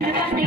Gracias.